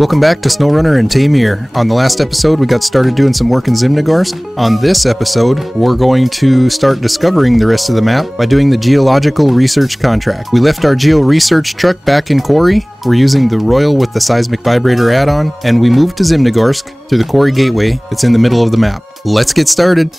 Welcome back to SnowRunner and Taymyr. On the last episode, we got started doing some work in Zimnegorsk. On this episode, we're going to start discovering the rest of the map by doing the geological research contract. We left our geo research truck back in Quarry. We're using the Royal with the seismic vibrator add-on, and we moved to Zimnegorsk through the Quarry gateway that's in the middle of the map. Let's get started.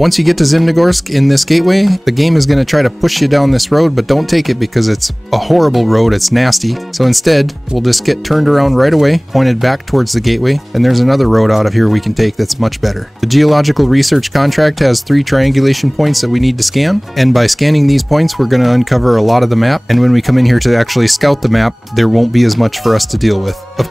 Once you get to Zimnegorsk in this gateway, the game is going to try to push you down this road, but don't take it because it's a horrible road, it's nasty. So instead, we'll just get turned around right away, pointed back towards the gateway, and there's another road out of here we can take that's much better. The Geological Research Contract has three triangulation points that we need to scan, and by scanning these points, we're going to uncover a lot of the map, and when we come in here to actually scout the map, there won't be as much for us to deal with. Of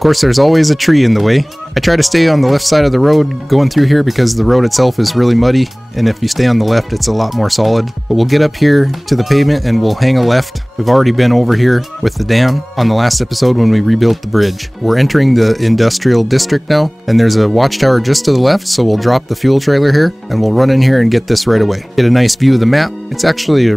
course, there's always a tree in the way, I try to stay on the left side of the road going through here because the road itself is really muddy and if you stay on the left it's a lot more solid. But we'll get up here to the pavement and we'll hang a left. We've already been over here with the dam on the last episode when we rebuilt the bridge. We're entering the industrial district now and there's a watchtower just to the left so we'll drop the fuel trailer here and we'll run in here and get this right away. Get a nice view of the map. It's actually a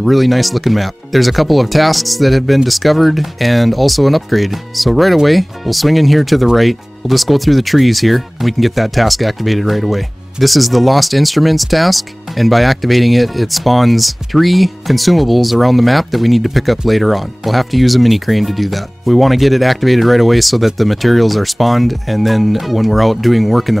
really nice looking map. There's a couple of tasks that have been discovered and also an upgrade. So right away we'll swing in here to the right We'll just go through the trees here and we can get that task activated right away. This is the Lost Instruments task, and by activating it, it spawns three consumables around the map that we need to pick up later on. We'll have to use a mini crane to do that. We want to get it activated right away so that the materials are spawned, and then when we're out doing work in the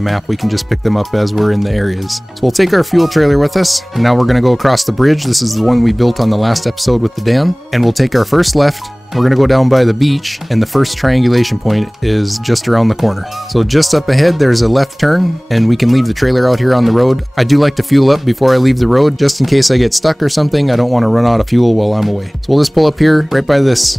map, we can just pick them up as we're in the areas. So we'll take our fuel trailer with us, and now we're going to go across the bridge. This is the one we built on the last episode with the dam, and we'll take our first left we're gonna go down by the beach and the first triangulation point is just around the corner. So just up ahead, there's a left turn and we can leave the trailer out here on the road. I do like to fuel up before I leave the road just in case I get stuck or something. I don't wanna run out of fuel while I'm away. So we'll just pull up here right by this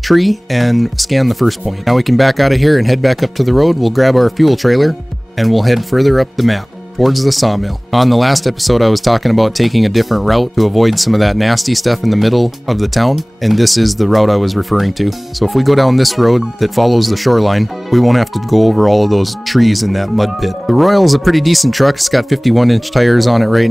tree and scan the first point. Now we can back out of here and head back up to the road. We'll grab our fuel trailer and we'll head further up the map towards the sawmill. On the last episode, I was talking about taking a different route to avoid some of that nasty stuff in the middle of the town, and this is the route I was referring to. So if we go down this road that follows the shoreline, we won't have to go over all of those trees in that mud pit. The Royal is a pretty decent truck. It's got 51 inch tires on it right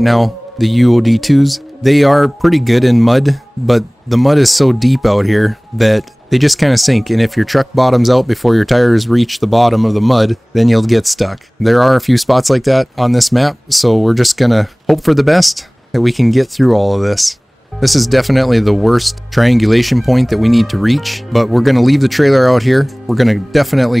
now. The UOD2s, they are pretty good in mud, but the mud is so deep out here that they just kind of sink. And if your truck bottoms out before your tires reach the bottom of the mud, then you'll get stuck. There are a few spots like that on this map, so we're just gonna hope for the best that we can get through all of this. This is definitely the worst triangulation point that we need to reach, but we're going to leave the trailer out here. We're going to definitely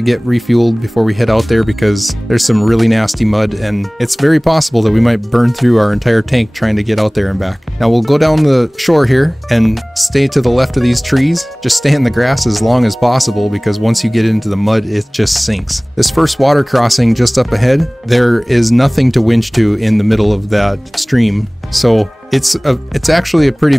get refueled before we head out there because there's some really nasty mud and it's very possible that we might burn through our entire tank trying to get out there and back. Now we'll go down the shore here and stay to the left of these trees. Just stay in the grass as long as possible because once you get into the mud, it just sinks. This first water crossing just up ahead, there is nothing to winch to in the middle of that stream. So it's a, it's actually a pretty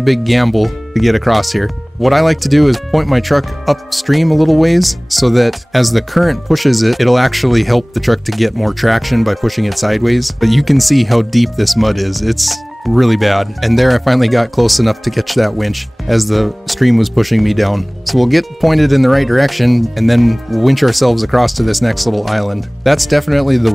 big gamble to get across here. What I like to do is point my truck upstream a little ways so that as the current pushes it, it'll actually help the truck to get more traction by pushing it sideways. But you can see how deep this mud is. It's really bad. And there I finally got close enough to catch that winch as the stream was pushing me down. So we'll get pointed in the right direction and then winch ourselves across to this next little island. That's definitely the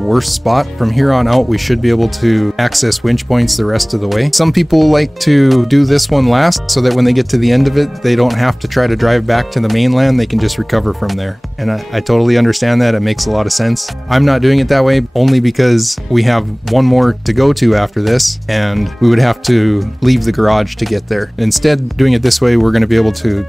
worst spot. From here on out, we should be able to access winch points the rest of the way. Some people like to do this one last so that when they get to the end of it, they don't have to try to drive back to the mainland. They can just recover from there. And I, I totally understand that. It makes a lot of sense. I'm not doing it that way only because we have one more to go to after this and we would have to leave the garage to get there. Instead, doing it this way, we're going to be able to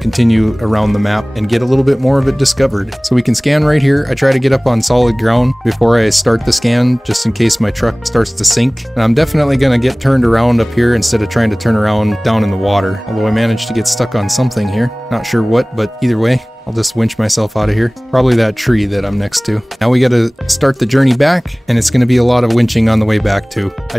continue around the map and get a little bit more of it discovered. So we can scan right here. I try to get up on solid ground before I start the scan, just in case my truck starts to sink. And I'm definitely going to get turned around up here instead of trying to turn around down in the water. Although I managed to get stuck on something here. Not sure what, but either way, I'll just winch myself out of here. Probably that tree that I'm next to. Now we gotta start the journey back, and it's gonna be a lot of winching on the way back too. I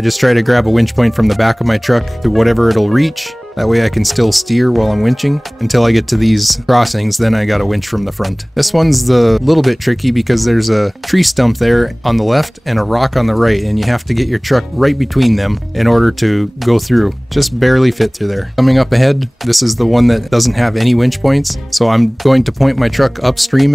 just try to grab a winch point from the back of my truck to whatever it'll reach, that way I can still steer while I'm winching until I get to these crossings, then I got a winch from the front. This one's the little bit tricky because there's a tree stump there on the left and a rock on the right, and you have to get your truck right between them in order to go through. Just barely fit through there. Coming up ahead, this is the one that doesn't have any winch points, so I'm going to point my truck upstream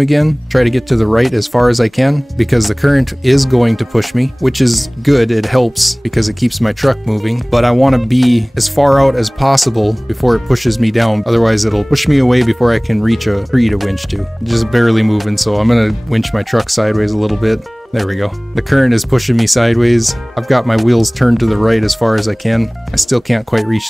again, try to get to the right as far as I can because the current is going to push me, which is good. It helps because it keeps my truck moving, but I want to be as far out as possible possible before it pushes me down. Otherwise, it'll push me away before I can reach a tree to winch to. Just barely moving, so I'm gonna winch my truck sideways a little bit. There we go. The current is pushing me sideways. I've got my wheels turned to the right as far as I can. I still can't quite reach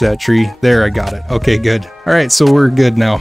that tree. There, I got it. Okay, good. All right, so we're good now.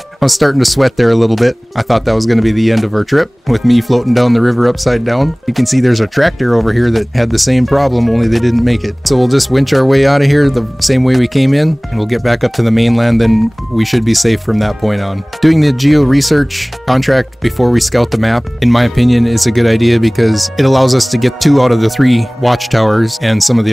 I was starting to sweat there a little bit. I thought that was going to be the end of our trip with me floating down the river upside down. You can see there's a tractor over here that had the same problem, only they didn't make it. So we'll just winch our way out of here the same way we came in and we'll get back up to the mainland. Then we should be safe from that point on. Doing the geo research contract before we scout the map, in my opinion, is a good idea because it allows us to get two out of the three watchtowers and some of the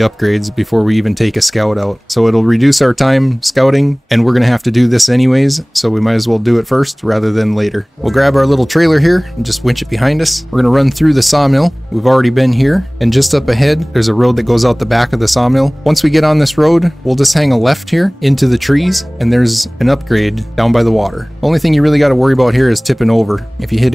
upgrades before we even take a scout out. So it'll reduce our time scouting and we're going to have to do this anyways. So we might as well we'll do it first rather than later. We'll grab our little trailer here and just winch it behind us. We're gonna run through the sawmill. We've already been here and just up ahead, there's a road that goes out the back of the sawmill. Once we get on this road, we'll just hang a left here into the trees and there's an upgrade down by the water. Only thing you really got to worry about here is tipping over. If you hit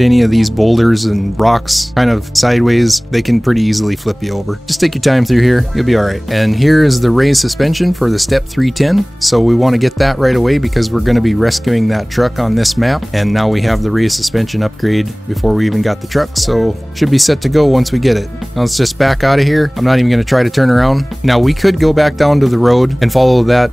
any of these boulders and rocks kind of sideways, they can pretty easily flip you over. Just take your time through here, you'll be all right. And here is the raised suspension for the step 310. So we want to get that right away because we're going to be rescuing that truck on this map and now we have the raised suspension upgrade before we even got the truck so should be set to go once we get it. Now let's just back out of here. I'm not even going to try to turn around. Now we could go back down to the road and follow that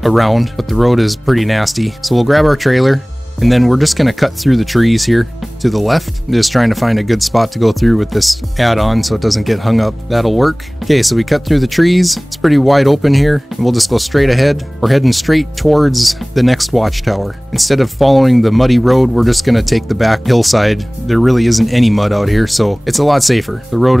around but the road is pretty nasty so we'll grab our trailer and then we're just going to cut through the trees here to the left. I'm just trying to find a good spot to go through with this add-on so it doesn't get hung up. That'll work. Okay, so we cut through the trees. It's pretty wide open here. And we'll just go straight ahead. We're heading straight towards the next watchtower. Instead of following the muddy road, we're just going to take the back hillside. There really isn't any mud out here, so it's a lot safer. The road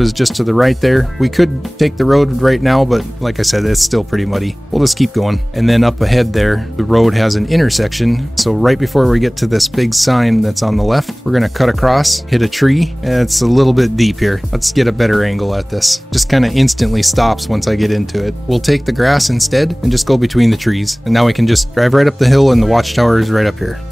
is just to the right there. We could take the road right now, but like I said, it's still pretty muddy. We'll just keep going. And then up ahead there, the road has an intersection. So right before we get to this big sign that's on the left, we're to cut across, hit a tree. It's a little bit deep here. Let's get a better angle at this. Just kind of instantly stops once I get into it. We'll take the grass instead and just go between the trees. And now we can just drive right up the hill and the watchtower is right up here.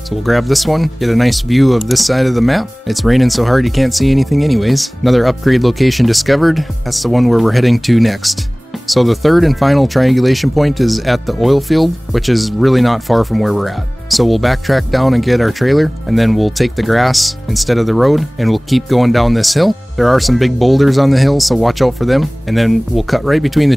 So we'll grab this one, get a nice view of this side of the map. It's raining so hard you can't see anything anyways. Another upgrade location discovered. That's the one where we're heading to next. So the third and final triangulation point is at the oil field, which is really not far from where we're at. So we'll backtrack down and get our trailer, and then we'll take the grass instead of the road, and we'll keep going down this hill. There are some big boulders on the hill, so watch out for them. And then we'll cut right between the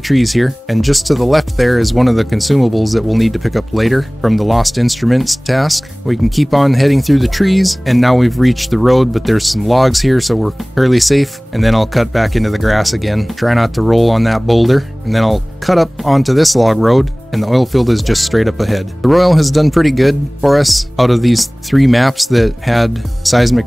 trees here. And just to the left there is one of the consumables that we'll need to pick up later from the Lost Instruments task. We can keep on heading through the trees, and now we've reached the road, but there's some logs here, so we're fairly safe. And then I'll cut back into the grass again. Try not to roll on that boulder. And then I'll cut up onto this log road and the oil field is just straight up ahead. The Royal has done pretty good for us out of these three maps that had seismic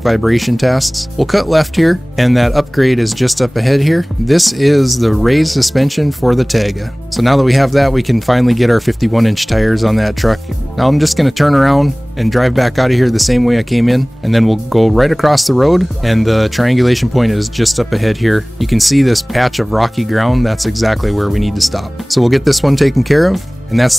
vibration tasks. We'll cut left here, and that upgrade is just up ahead here. This is the raised suspension for the Tayga. So now that we have that, we can finally get our 51 inch tires on that truck. Now I'm just gonna turn around and drive back out of here the same way I came in, and then we'll go right across the road, and the triangulation point is just up ahead here. You can see this patch of rocky ground, that's exactly where we need to stop. So we'll get this one taken care of, and that's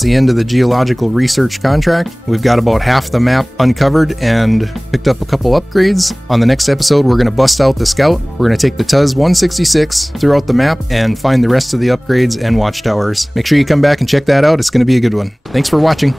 the end of the geological research contract. We've got about half the map uncovered and picked up a couple upgrades. On the next episode, we're going to bust out the Scout. We're going to take the Tuz 166 throughout the map and find the rest of the upgrades and watchtowers. Make sure you come back and check that out. It's going to be a good one. Thanks for watching.